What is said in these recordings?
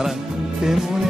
사랑 때문에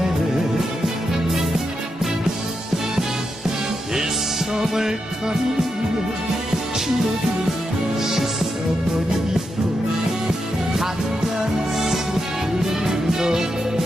일섬을 거리며 추억을 씻어버리고 한잔스푼도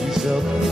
잊어버려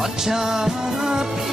어차피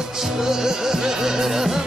tatlı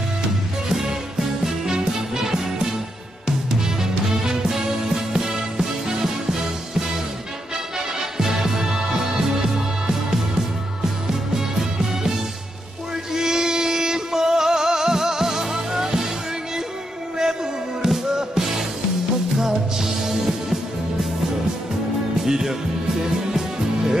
때문에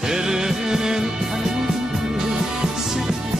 때르는 한국의 슬픔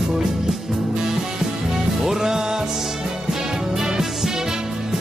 멈춰보이고 돌아서서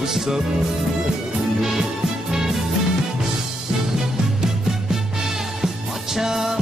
웃어보여 어차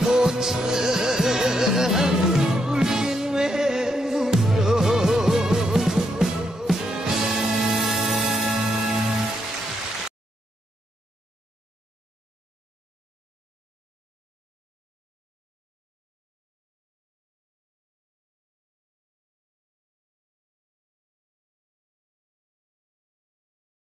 不成